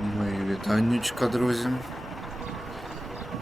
Мої вітаннячка, друзі.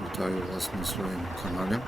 Вітаю вас на своєму каналі.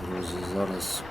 Друзі, зараз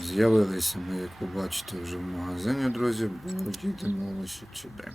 з'явилися ми, як ви бачите, вже в магазині, друзі, бо їдемо ось сюди.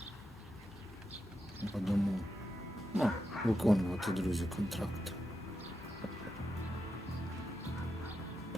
Будемо ну, виконувати, друзі, контракт.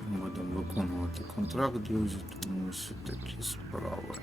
Будемо виконувати контракт, друзі, тому ось такі справи.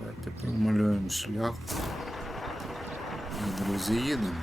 Давайте промалюємо шлях. І, друзі, їдемо.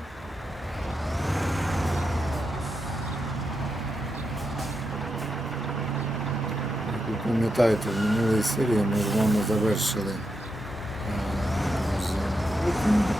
Ви пам'ятаєте, в минулій серії ми з вами завершили е,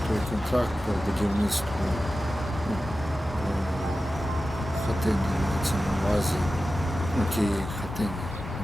той контракт по будівництву ну, е, хатини на увазі, ну, тієї хатини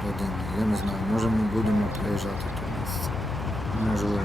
родини. Я не знаю, може ми будемо приїжджати місце. Можливо,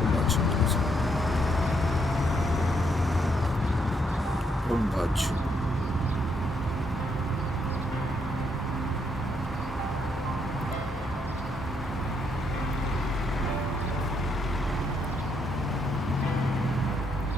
побачимо, друзі. Побачимо.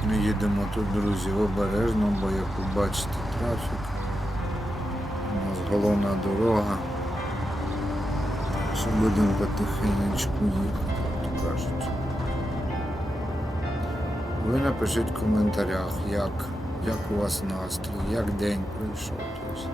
Ми їдемо тут, друзі, обережно, бо як ви бачите трафік. У нас головна дорога. Що будемо потихенечку їхати, кажуть. Ви напишіть в коментарях, як, як у вас настрій, як день пройшов, друзі.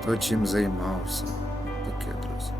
Хто чим займався. Таке, друзі.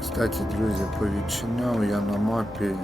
Кстати, друзі, повідчиняв я на мапі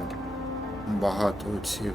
багато оцих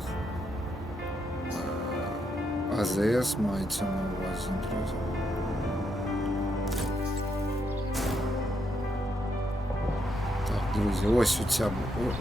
е, АЗС мається на увазі, друзі. Друзі, ось оця,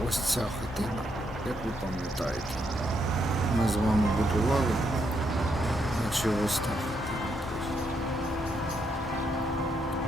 ось ця хатина, як ви пам'ятаєте. Ми з вами будували, наче ось та хатина.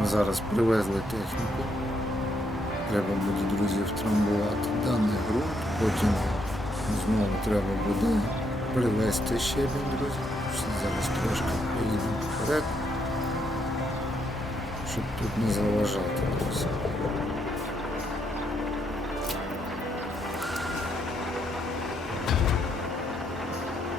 Ми зараз привезли техніку. Треба буде, друзі, втрамбувати даний ґрунт, потім знову треба буде привезти щебінь, друзі. Зараз трошки поїдемо вперед, щоб тут не заважати, друзі.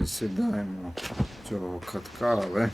Так, друзі, сідаємо в цього катка, але.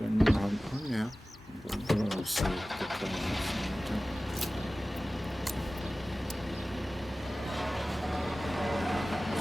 О, ні.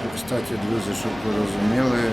Як кстати, друзі, щоб ви розуміли,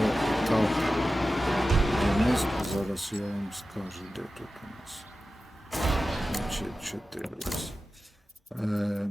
так будівництво, зараз я вам скажу, де тут у нас. Значить, 4. Е,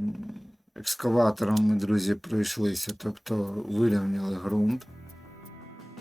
екскаватором ми, друзі, пройшлися, тобто вирівняли ґрунт.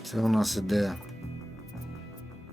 Це у нас іде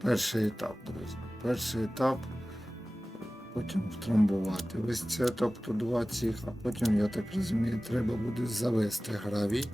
перший етап, друзі. Перший етап, потім втрамбувати. Ось це, тобто два цих, а потім, я так розумію, треба буде завести гравій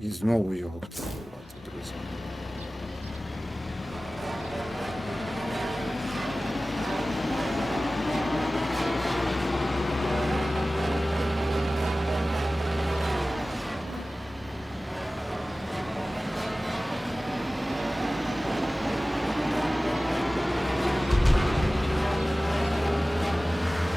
і знову його втрамбувати, друзі.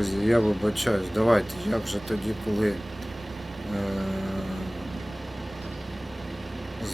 Друзі, я вибачаюсь, давайте, як же тоді, коли е-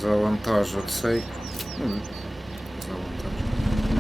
завантажу цей. Ну, завантажу.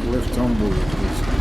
Коли втрамбую, друзі,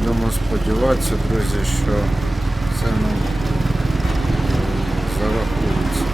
будемо сподіватися, друзі, що це нам зарахується.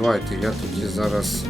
Давайте я тоді зараз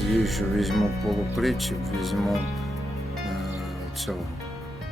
з'їжджу, візьму полупричіп, візьму е, цього,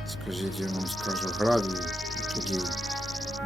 скажіть, я вам скажу гравію, і тоді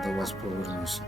до вас повернуся.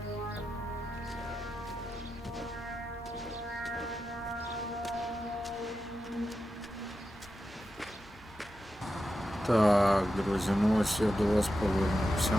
Так, друзі, ну ось я до вас повернувся.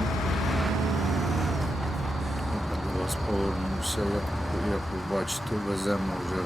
Вас повернувся, як, як ви бачите, веземо вже,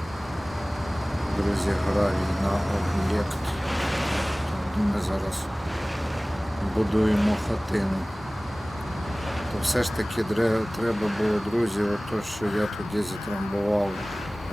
друзі, гравій на об'єкт. Ми зараз будуємо хатину. То все ж таки треба було, друзі, ото, що я тоді затрамбував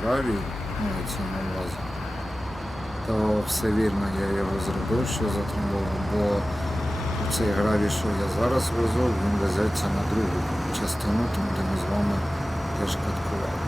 гравій, мається на увазі. То все вірно, я його зробив, що затрамбував, бо цей гравій, що я зараз везу, він везеться на другу частину, там де ми з вами теж каткували.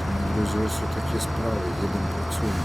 Тому, друзі, ось такі справи, їдемо працюємо.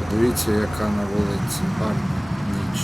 Подивіться, яка на вулиці гарна ніч.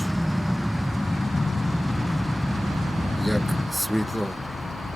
Як світло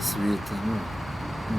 світить. Ну,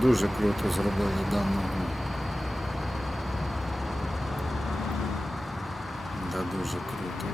дуже круто зробили даного. Да, дуже круто.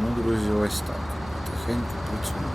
Тому, друзі, ось так. Потихеньку працюємо.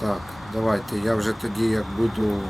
Так, давайте. Я вже тоді як буду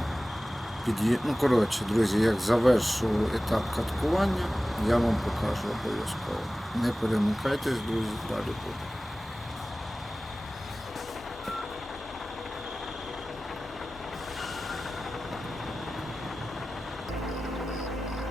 під'ї... Ну, коротше, друзі, як завершу етап каткування, я вам покажу обов'язково. Не перемикайтесь, друзі, далі буде.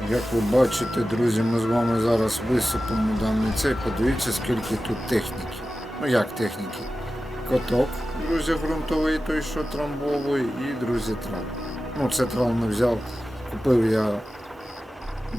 Як ви бачите, друзі, ми з вами зараз висипемо даний цей. Подивіться, скільки тут техніки. Ну як техніки? Каток, друзі, ґрунтовий, той, що трамбовий, і, друзі, трал. Ну, це трал не взяв. Купив я.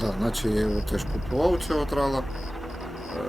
Да, наче я його теж купував цього трала. Е,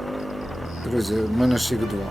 Друзі, в мене ж їх два.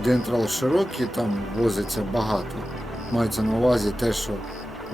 Один трал широкий, там возиться багато. Мається на увазі те, що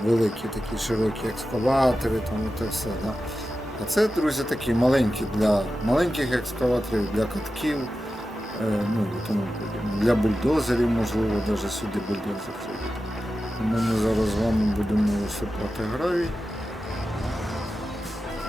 великі такі широкі екскаватори, там це все. Да? А це, друзі, такі маленькі для маленьких екскаваторів, для катків, е, ну тому. Для бульдозерів, можливо, навіть сюди бульдозер. Тому ми зараз з вами будемо висипати гравій.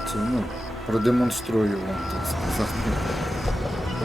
Це, ну, продемонструю вам, так сказати.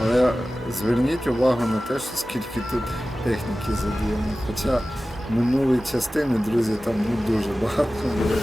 Але зверніть увагу на те, що скільки тут техніки задіяно. Хоча минулої частини, друзі, там ну, дуже багато було.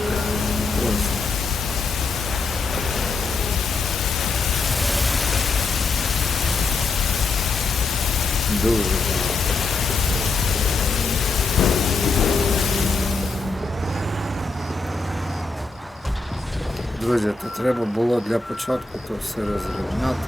Дуже. Друзі, то треба було для початку то все розрівняти.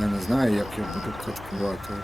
Я не знаю, як я буду каткувати.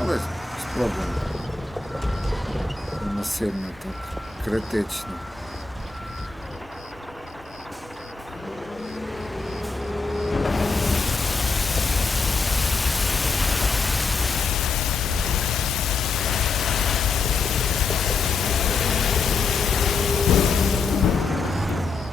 Але спробуємо. Не сильно так критично.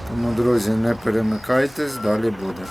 Тому, друзі, не перемикайтесь, далі буде.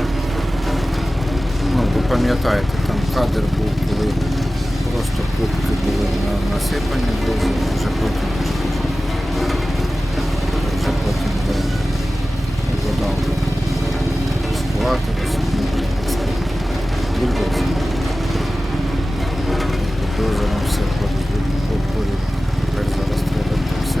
Бульдозером все ходить, тепер зараз треба все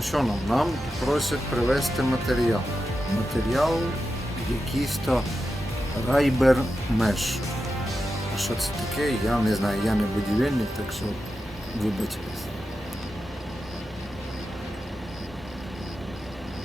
ну що нам? Нам просять привезти матеріал. Матеріал якийсь то Райбер Меш. А що це таке? Я не знаю, я не будівельник, так що вибачтесь.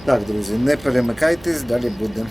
Так, друзі, не перемикайтесь, далі буде.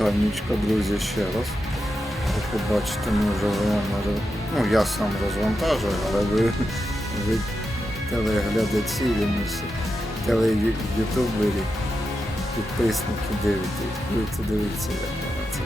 Вітальничка, друзі, ще раз. Ви побачите, ми вже з вами Ну, я сам розвантажую, але ви, ви телеглядачі, телеютубері, підписники дивитесь, будете дивитися, як вона це.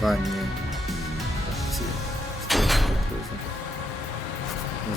Дані ці.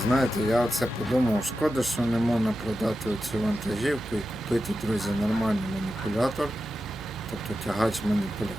Знаєте, я оце подумав, шкода, що не можна продати цю вантажівку і купити, друзі, нормальний маніпулятор, тобто тягач маніпулятор.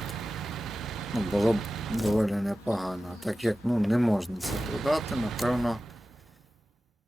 Ну, було б доволі непогано. Так як ну, не можна це продати, напевно,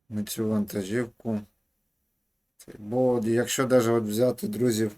ми цю вантажівку. Бо якщо навіть взяти, друзі,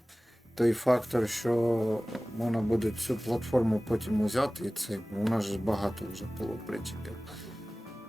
той фактор, що можна буде цю платформу потім взяти, і це у нас ж багато вже було причепів.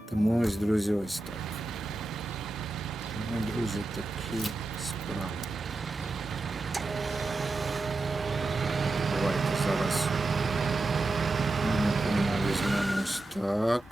Тому ось, друзі, ось так. Ну, друзі, такі справи. Давайте зараз. Візьмемо ось так.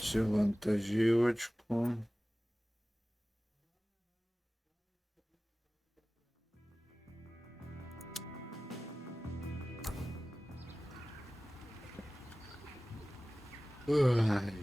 Цю вантажівочку. Ой.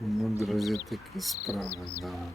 Ну, друзі, такі справи, да.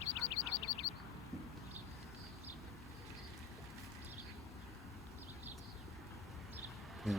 Так.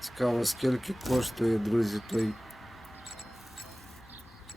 Цікаво, скільки коштує, друзі, той.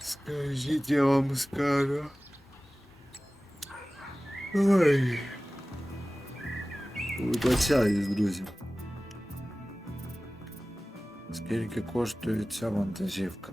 Скажіть, я вам скажу. Ой. Вибачаюсь, друзі. Скільки коштує ця вантажівка?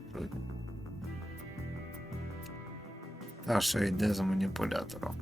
Та що йде з маніпулятором.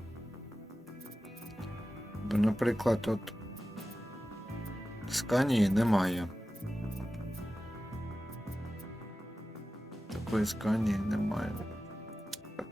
Бо, наприклад, от сканії немає. Такої сканії немає.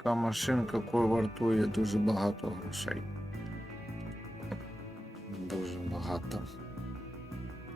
Така машинка ко- вартує дуже багато грошей. Дуже багато.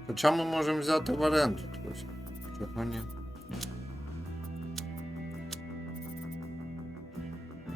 Хоча ми можемо взяти в оренду, друзі. Чого ні?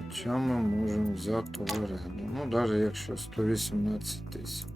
Хоча ми можемо взяти в оренду. Ну, навіть якщо 118 тисяч.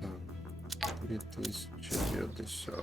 Так. 2050.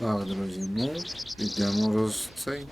Так, друзі, ну, йдемо роз цей.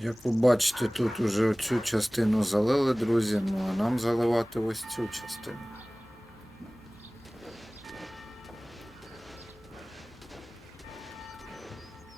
Як ви бачите, тут уже цю частину залили, друзі, ну а нам заливати ось цю частину.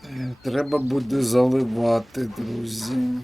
Е, Треба буде заливати, друзі.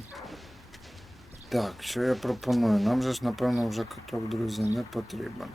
Так, що я пропоную? Нам же ж, напевно, вже каток, друзі, не потрібен.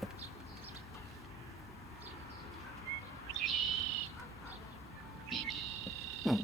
Ну,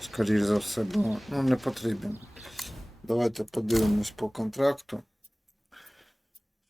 Скоріше за все, бо ну, не потрібен. Давайте подивимось по контракту.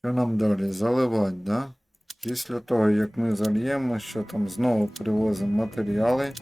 Що нам далі? Заливати, да? Після того, як ми зальємо, що там знову привозимо матеріали.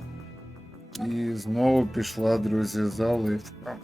І знову пішла, друзі, заливка.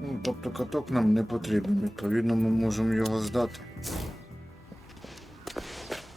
Ну, тобто каток нам не потрібен. Відповідно, ми можемо його здати.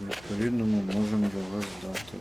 Відповідно, ми можемо його здати.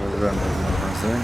Веземо в магазин.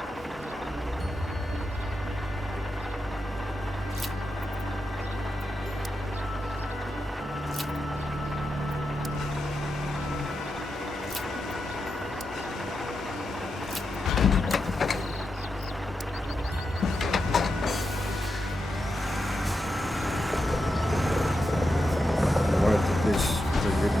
Давайте десь приїдемо.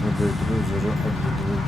Туди, друзі,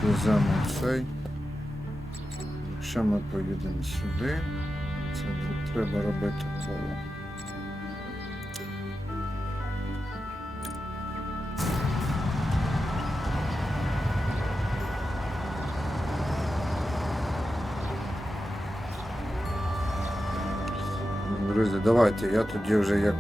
відвеземо цей. Якщо ми поїдемо сюди, це треба робити коло. Друзі, давайте я тоді вже як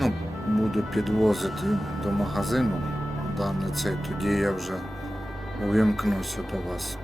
ну, буду підвозити до магазину даний цей, тоді я вже увімкнуся до вас.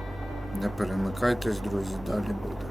Не перемикайтесь, друзі, далі буде.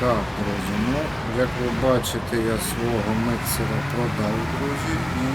Так, друзі, ну, як ви бачите, я свого миксера продав, друзі, і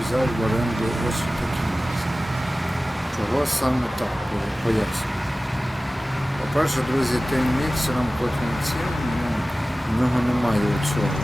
взяв в оренду ось такий миксер. Чого саме так, поясню. По-перше, друзі, тим міксером, цим, ну, в нього немає цього.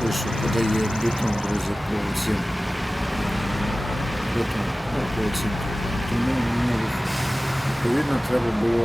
Той, що подає бетон, друзі, по цим. Бетон, ну, по цим. Тому виходить. Відповідно, треба було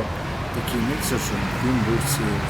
такий міксер, щоб він був цією.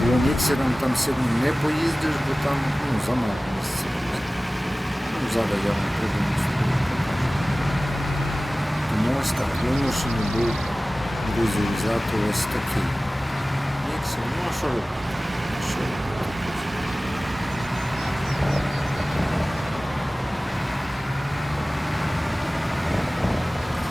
Бо міксером там сьогодні не поїздиш, бо там ну, замало місця. Ну, зараз я вам придумаю собі покажу. Тому ось так, вимушений був друзі взяти ось такий міксер. Ну а що робити? Що робити?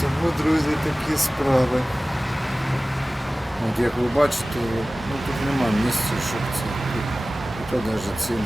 Тому, друзі, такі справи. От як ви бачите, ну тут нема місця, щоб це. Тут, навіть цим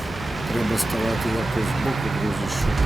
треба ставати якось збоку, друзі, щоб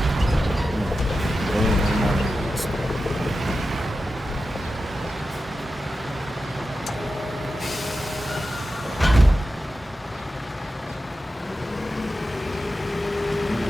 ну, було нормально.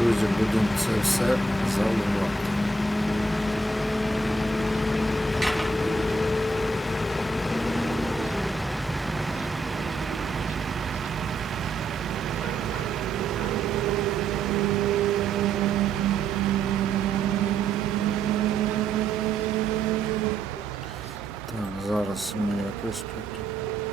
Друзі, будемо це все заливати.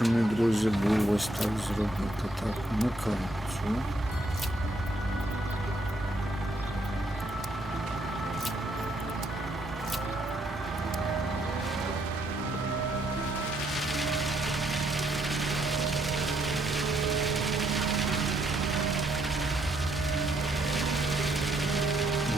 Вимушений, друзі, був ось так зробити. Так, вмикаємо цю.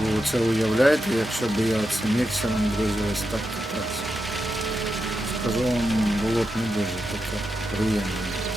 Ви це уявляєте, якщо б я цим міксером, друзі, ось так катався. Скажу вам, було б не дуже таке приємно.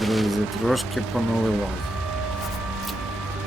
Друзі, трошки поналивав.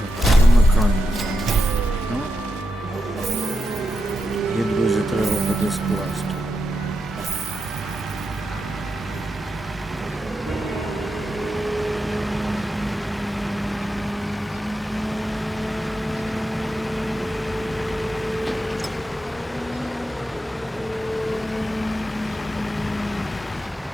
Так, Замикаємо. Ну. І, друзі, треба буде скласти.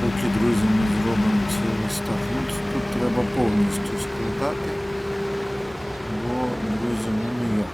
Поки, друзі, ми зробимо цей листок. Ну, тут- тут треба повністю складати, бо, друзі, ну ніяк.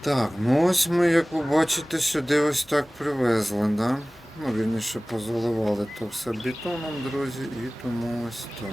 Так, ну ось ми, як ви бачите, сюди ось так привезли, да? Ну, вірніше позаливали то все бетоном, друзі, і тому ось так.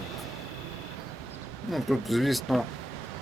Ну тут, звісно,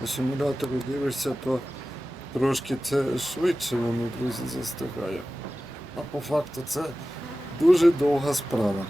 по симулятору дивишся, то трошки це швидше воно, друзі, застигає. А по факту це дуже довга справа.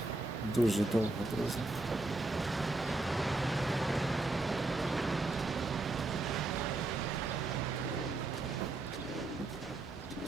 Дуже довга, друзі.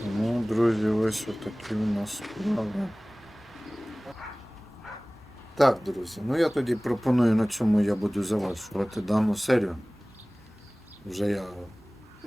Тому, друзі, ось отакі у нас справи. Так, друзі, ну я тоді пропоную на цьому я буду завершувати дану серію. Вже я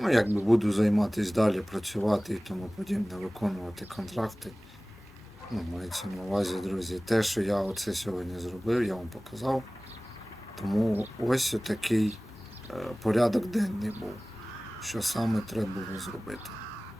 ну, якби буду займатися далі, працювати і тому подібне, виконувати контракти. Ну, мається на увазі, друзі. Те, що я оце сьогодні зробив, я вам показав. Тому ось такий е, порядок денний був, що саме треба було зробити.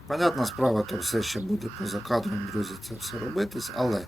Понятна справа, то все ще буде поза кадром, друзі, це все робитись, але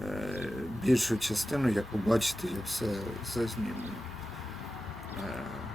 е, більшу частину, як ви бачите, я все, все.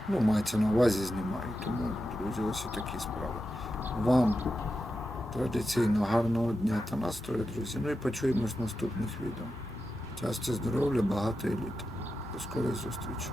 Ну, мається на увазі знімаю. Тому, друзі, ось і такі справи. Вам традиційно гарного дня та настрою, друзі. Ну і почуємось в наступних відео. Щастя, здоров'я, багато еліт. До скорої зустрічі.